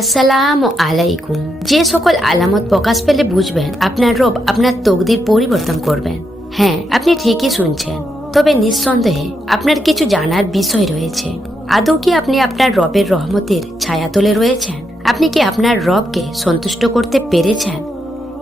আসসালামু আলাইকুম যে সকল আলামত প্রকাশ পেলে বুঝবেন, আপনার রব আপনার তকদির পরিবর্তন করবেন। হ্যাঁ আপনি ঠিকই শুনছেন। তবে নিঃসন্দেহে আপনার কিছু জানার বিষয় রয়েছে। আদৌ কি আপনি আপনার রবের রহমতের ছায়াতলে রয়েছেন? আপনি কি আপনার রবকে সন্তুষ্ট করতে পেরেছেন?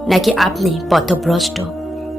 নাকি আপনি পথভ্রষ্ট?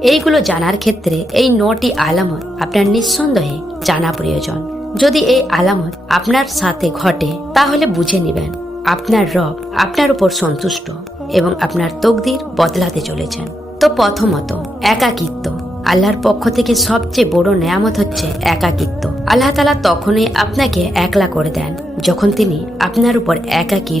এইগুলো জানার ক্ষেত্রে এই নটি আলামত আপনার নিঃসন্দেহে জানা প্রয়োজন। যদি এই আলামত আপনার সাথে ঘটে, তাহলে বুঝে নেবেন। আপনার রব আপনার উপর সন্তুষ্ট এবং আপনার তকদির বদলাতে চলেছেন। তো প্রথমত, একাকিত্ব। আল্লাহর পক্ষ থেকে সবচেয়ে বড় নেয়ামত হচ্ছে একাকিত্ব। আল্লাহ তালা তখনই আপনাকে একলা করে দেন, যখন তিনি আপনার উপর একাকী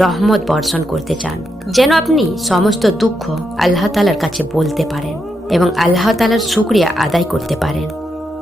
রহমত বর্ষণ করতে চান। যেন আপনি সমস্ত দুঃখ আল্লাহ তালার কাছে বলতে পারেন এবং আল্লাহ তালার শুক্রিয়া আদায় করতে পারেন।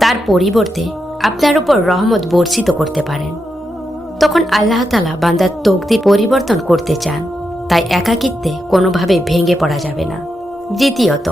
তার পরিবর্তে আপনার উপর রহমত বর্ষিত করতে পারেন। তখন আল্লাহ তালা বান্দার তকদির পরিবর্তন করতে চান। তাই একাকিত্বে কোনোভাবে ভেঙে পড়া যাবে না। দ্বিতীয়ত,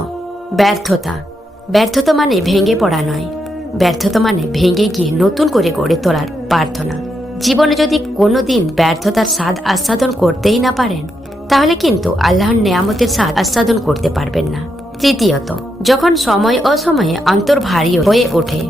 ব্যর্থতা। ব্যর্থতা মানে ভেঙে পড়া নয়। ব্যর্থতা মানে ভেঙে গিয়ে নতুন করে গড়ে তোলার প্রার্থনা। জীবনে যদি কোনোদিন ব্যর্থতার স্বাদ আস্বাদন করতেই না পারেন, তাহলে কিন্তু আল্লাহর নেয়ামতের স্বাদ আস্বাদন করতে পারবেন না। তৃতীয়ত, যখন সময় অসময়ে অন্তর ভারী হয়ে ওঠে,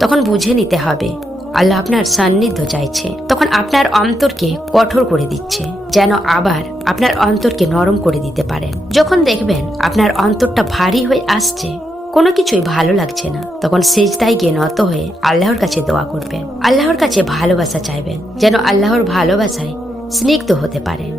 তখন বুঝে নিতে হবে আল্লাহ আপনার সান্নিধ্য চাইছে। তখন আপনার অন্তরকে কঠোর করে দিচ্ছে, যেন আবার আপনার অন্তরকে নরম করে দিতে পারেন। যখন দেখবেন আপনার অন্তরটা ভারী হয়ে আসছে, কোনো কিছুই ভালো লাগছে না, তখন সেজদায় গিয়ে নত হয়ে আল্লাহর কাছে দোয়া করবেন। আল্লাহর কাছে ভালোবাসা চাইবেন, যেন আল্লাহর ভালোবাসায় স্নিগ্ধ হতে পারেন,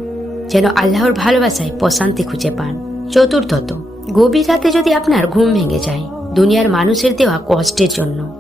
যেন আল্লাহর ভালোবাসায় প্রশান্তি খুঁজে পান। চতুর্থত, গভীর রাতে যদি আপনার ঘুম ভেঙে যায়, দুনিয়ার মানুষের দেওয়া কষ্টের জন্য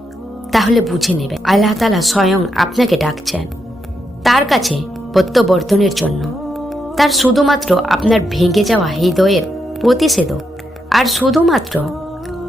তাহলে বুঝে নেবে আল্লাহ তালা স্বয়ং আপনাকে ডাকছেন। তার কাছে প্রত্যাবর্তনের জন্য। তার শুধুমাত্র আপনার ভেঙে যাওয়া হৃদয়ের প্রতিষেধক। আর শুধুমাত্র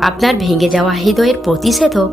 আপনার ভেঙে যাওয়া হৃদয়ের প্রতিষেধক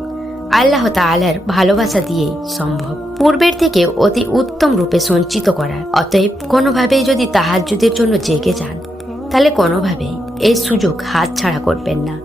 আল্লাহ তালার ভালোবাসা দিয়েই সম্ভব। পূর্বের থেকে অতি উত্তম রূপে সঞ্চিত করার অতএব কোনোভাবেই যদি তাহাজ্জুদের জন্য জেগে যান, তাহলে কোনোভাবেই এই সুযোগ হাতছাড়া করবেন না।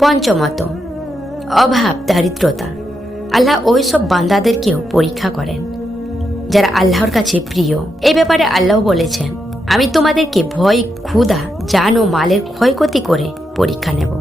পঞ্চমত, অভাব দারিদ্রতা। আল্লাহ ওই সব বান্দাদেরকেও পরীক্ষা করেন, যারা আল্লাহর কাছে প্রিয়। এই ব্যাপারে আল্লাহ বলেছেন, আমি তোমাদেরকে ভয়, ক্ষুধা, জান ও মালের ক্ষয়ক্ষতি করে পরীক্ষা নেব।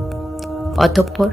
অতঃপর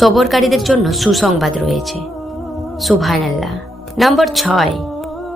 সবরকারীদের জন্য সুসংবাদ রয়েছে। সুভান আল্লাহ নম্বর ছয়,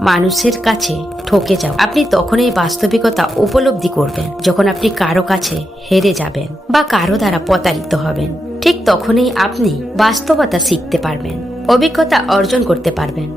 মানুষের কাছে ঠকে যাও আপনি তখনই বাস্তবিকতা উপলব্ধি করবেন, যখন আপনি কারও কাছে হেরে যাবেন বা কারও দ্বারা প্রতারিত হবেন। ঠিক তখনই আপনি বাস্তবতা শিখতে পারবেন। অভিজ্ঞতা অর্জন করতে পারবেন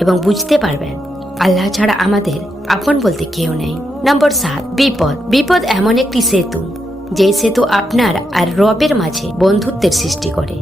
এবং বুঝতে পারবেন, আল্লাহ ছাড়া আমাদের আপন বলতে কেউ নেই। নম্বর সাত, বিপদ। বিপদ এমন একটি সেতু, যে সেতু আপনার আর রবের মাঝে বন্ধুত্বের সৃষ্টি করে।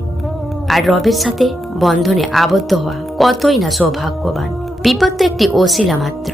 আর রবের সাথে বন্ধনে আবদ্ধ হওয়া কতই না সৌভাগ্যবান। বিপদ তো একটি ওসিলা মাত্র,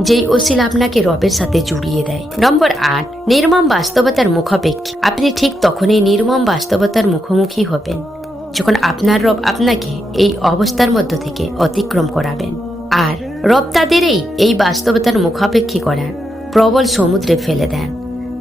যেই ওসিলা আপনাকে রবের সাথে জুড়িয়ে দেয়। নম্বর আট, নির্মম বাস্তবতার মুখাপেক্ষী। আপনি ঠিক তখনই নির্মম বাস্তবতার মুখোমুখি হবেন। যখন আপনার রব আপনাকে এই অবস্থার মধ্য থেকে অতিক্রম করাবেন। আর রব তাদেরই এই বাস্তবতার মুখাপেক্ষী করেন প্রবল সমুদ্রে ফেলে দেন,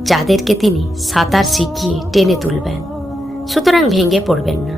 যাদেরকে তিনি সাঁতার শিখিয়ে টেনে তুলবেন। সুতরাং ভেঙে পড়বেন না।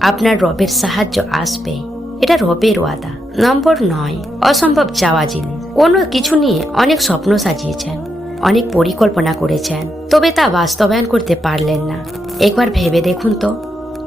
আপনার রবের সাহায্য আসবে। এটা রবের ওয়াদা। নম্বর নয়, অসম্ভব চাওয়া জিনিস। কোনো কিছু নিয়ে অনেক স্বপ্ন সাজিয়েছেন, অনেক পরিকল্পনা করেছেন, তবে তা বাস্তবায়ন করতে পারলেন না। একবার ভেবে দেখুন তো।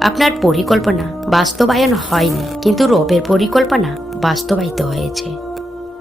আপনার পরিকল্পনা বাস্তবায়ন হয়নি, কিন্তু রবের পরিকল্পনা বাস্তবায়িত হয়েছে।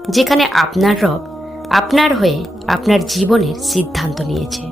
যেখানে আপনার রব আপনার হয়ে আপনার জীবনের সিদ্ধান্ত নিয়েছে।